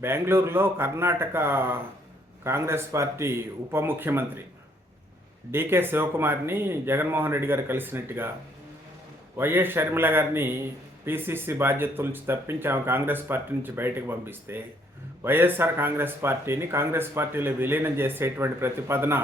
బెంగళూరులో కర్ణాటక కాంగ్రెస్ పార్టీ ఉప ముఖ్యమంత్రి డికే శివకుమార్ని జగన్మోహన్ రెడ్డి గారు కలిసినట్టుగా వైఎస్ షర్మిల గారిని పిసిసి బాధ్యతల నుంచి తప్పించి ఆమె కాంగ్రెస్ పార్టీ నుంచి బయటకు పంపిస్తే వైఎస్ఆర్ కాంగ్రెస్ పార్టీని కాంగ్రెస్ పార్టీలో విలీనం చేసేటువంటి ప్రతిపాదన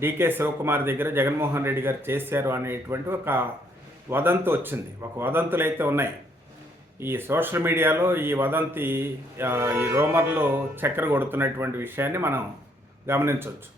డికే శివకుమార్ దగ్గర జగన్మోహన్ రెడ్డి గారు చేశారు అనేటువంటి ఒక వదంతు వచ్చింది. ఒక వదంతులు అయితే ఉన్నాయి. ఈ సోషల్ మీడియాలో ఈ వదంతి ఈ రోమర్లో చక్కెర కొడుతున్నటువంటి విషయాన్ని మనం గమనించవచ్చు.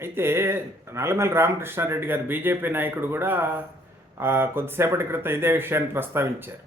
అయితే నల్లమల్లి రామకృష్ణారెడ్డి గారు బీజేపీ నాయకుడు కూడా కొద్దిసేపటి క్రితం ఇదే విషయాన్ని ప్రస్తావించారు.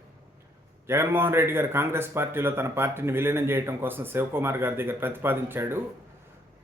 జగన్మోహన్ రెడ్డి గారు కాంగ్రెస్ పార్టీలో తన పార్టీని విలీనం చేయడం కోసం శివకుమార్ గారి దగ్గర ప్రతిపాదించాడు.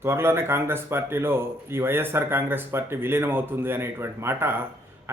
త్వరలోనే కాంగ్రెస్ పార్టీలో ఈ వైఎస్ఆర్ కాంగ్రెస్ పార్టీ విలీనం అవుతుంది అనేటువంటి మాట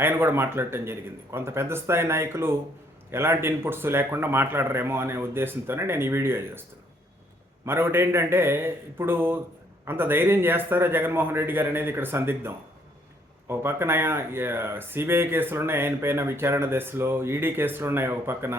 ఆయన కూడా మాట్లాడటం జరిగింది. కొంత పెద్ద స్థాయి నాయకులు ఎలాంటి ఇన్పుట్స్ లేకుండా మాట్లాడరేమో అనే ఉద్దేశంతోనే నేను ఈ వీడియో చేస్తున్నాను మరొకటి ఏంటంటే ఇప్పుడు అంత ధైర్యం చేస్తారా జగన్మోహన్ రెడ్డి గారు అనేది ఇక్కడ సందిగ్ధం. ఒక పక్కన సిబిఐ కేసులు ఉన్నాయి ఆయన పైన విచారణ దశలో ఈడీ కేసులు ఉన్నాయి ఒక పక్కన.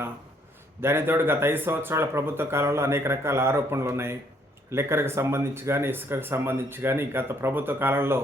దానితోడు గత ఐదు సంవత్సరాల ప్రభుత్వ కాలంలో అనేక రకాల ఆరోపణలు ఉన్నాయి లిక్కర్కి సంబంధించి కానీ ఇసుకకు సంబంధించి కానీ గత ప్రభుత్వ కాలంలో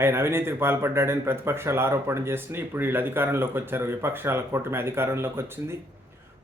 ఆయన అవినీతికి పాల్పడ్డాడని ప్రతిపక్షాలు ఆరోపణ చేస్తున్నాయి. ఇప్పుడు వీళ్ళు అధికారంలోకి వచ్చారు. విపక్షాల కూటమి అధికారంలోకి వచ్చింది.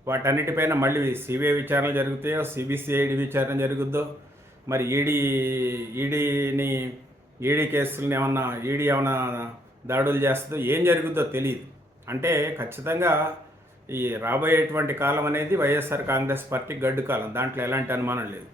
వాటన్నిటిపైన మళ్ళీ సిబిఐ విచారణ జరుగుతాయో సిబిసిఐడి విచారణ జరుగుద్దో? మరి ఈడీ ఈడీని ఈడీ కేసులను ఏమన్నా ఈడీ ఏమన్నా దాడులు చేస్తుందో ఏం జరుగుద్దో తెలియదు అంటే ఖచ్చితంగా ఈ రాబోయేటువంటి కాలం అనేది వైఎస్ఆర్ కాంగ్రెస్ పార్టీ గడ్డు కాలం దాంట్లో ఎలాంటి అనుమానం లేదు.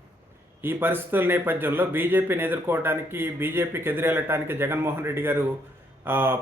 ఈ పరిస్థితుల నేపథ్యంలో బీజేపీని ఎదుర్కోవడానికి బీజేపీకి ఎదురెళ్ళటానికి జగన్మోహన్ రెడ్డి గారు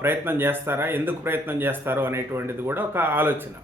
ప్రయత్నం చేస్తారా? ఎందుకు ప్రయత్నం చేస్తారో అనేటువంటిది కూడా ఒక ఆలోచన.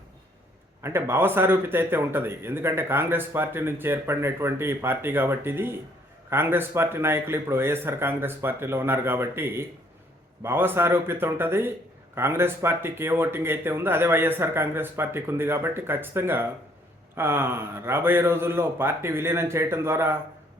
అంటే భావసారూపిత అయితే ఉంటుంది. ఎందుకంటే కాంగ్రెస్ పార్టీ నుంచి ఏర్పడినటువంటి పార్టీ కాబట్టి ఇది కాంగ్రెస్ పార్టీ నాయకులు ఇప్పుడు వైఎస్ఆర్ కాంగ్రెస్ పార్టీలో ఉన్నారు కాబట్టి భావసారూప్యత ఉంటుంది. కాంగ్రెస్ పార్టీకి ఏ ఓటింగ్ అయితే ఉందో అదే వైఎస్ఆర్ కాంగ్రెస్ పార్టీకి ఉంది కాబట్టి ఖచ్చితంగా రాబోయే రోజుల్లో పార్టీ విలీనం చేయటం ద్వారా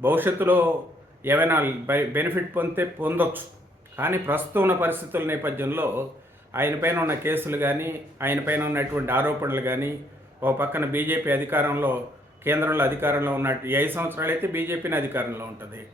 భవిష్యత్తులో ఏమైనా బెనిఫిట్ పొందితే పొందొచ్చు. కానీ ప్రస్తుతం ఉన్న పరిస్థితుల నేపథ్యంలో ఆయన పైన ఉన్న కేసులు కానీ ఆయన పైన ఉన్నటువంటి ఆరోపణలు కానీ ఓ పక్కన బీజేపీ అధికారంలో కేంద్రంలో అధికారంలో ఉన్న ఈ ఐదు సంవత్సరాలు అయితే బీజేపీని అధికారంలో ఉంటుంది.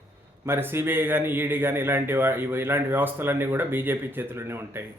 మరి సిబిఐ కానీ ఈడీ కానీ ఇలాంటి ఇవి- ఇలాంటి వ్యవస్థలన్నీ కూడా బీజేపీ చేతిలోనే ఉంటాయి.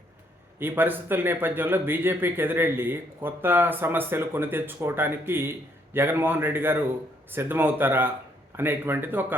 ఈ పరిస్థితుల నేపథ్యంలో బీజేపీకి ఎదురెళ్ళి కొత్త సమస్యలు కొని తెచ్చుకోవటానికి జగన్మోహన్ రెడ్డి గారు సిద్ధమవుతారా? అనేటువంటిది ఒక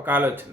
ఒక ఆలోచన.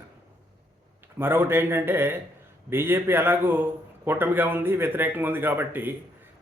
మరొకటి ఏంటంటే బీజేపీ ఎలాగూ కూటమిగా ఉంది వ్యతిరేకంగా ఉంది కాబట్టి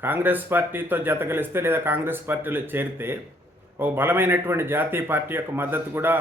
కాంగ్రెస్ పార్టీతో జత కలిస్తే లేదా కాంగ్రెస్ పార్టీలో చేరితే ఒక బలమైనటువంటి జాతీయ పార్టీ యొక్క మద్దతు కూడా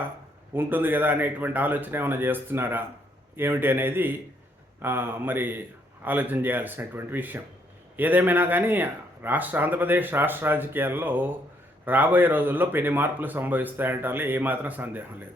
ఉంటుంది కదా అనేటువంటి ఆలోచన ఏమైనా చేస్తున్నారా? ఏమిటి అనేది మరి ఆలోచన చేయాల్సినటువంటి విషయం. ఏదేమైనా కానీ రాష్ట్ర ఆంధ్రప్రదేశ్ రాష్ట్ర రాజకీయాల్లో రాబోయే రోజుల్లో పెను మార్పులు సంభవిస్తాయంటే ఏమాత్రం సందేహం లేదు.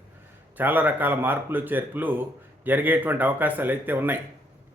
చాలా రకాల మార్పులు చేర్పులు జరిగేటువంటి అవకాశాలు అయితే ఉన్నాయి.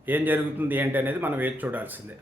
ఏం జరుగుతుంది ఏంటి అనేది మనం వేచి చూడాల్సిందే.